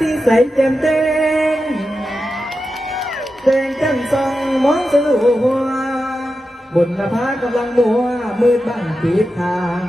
ที่ใสแจ่มแจ้งแสงจันทร์องมองสลัวบนหน้าผากำลังมัวมืดบังปิดทาง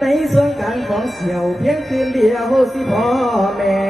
ในส่วนกางของเสี่ยวเพียงคืนเดียวสิพ่อแม่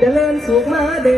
จะเลินสุขมาเด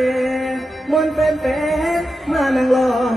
มวนแฟนแฟนมานั่งล้อม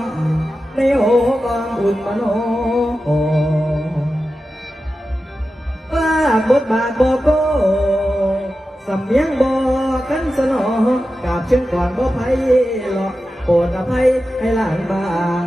ในโอกองอุ่นมโน บทบาทบอกโก้สำเนียงบอกกันสนอกราบเชิญก่อนบ่ไพ่หรอกโปรดอภัยให้หลานบาง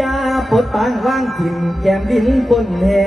ยาปดปางว่างถิ่นแกมดินปนแห่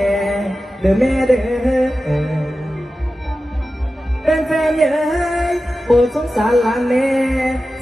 เด้อแม่เด้อเป็นแฟนเย้ยโปรดสงสารหลานแม่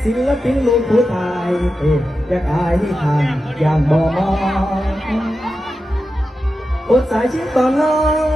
ศิลปินลูกผู้ไทยอยากอายทางอย่างบ่มอง อดสายชิ้นตอนน้อง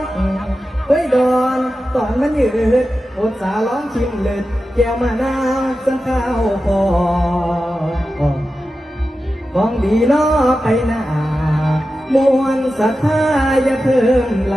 เฮ้ยดอนตอนมันยืดอดสาร้องชิมเลิดแก้วมะนาวสังข้าวพอของดีล้อไปหน้ามวลศรัทธาอย่าเพิ่มไหล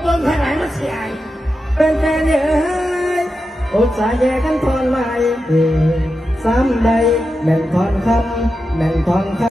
เบิ่งให้ไหนมาเสียเป็นแฟนเย้ยอดสายแยกกันทอนไว้เอ่ยซ้ำใดแม่นทอนคำแม่นทอนคำ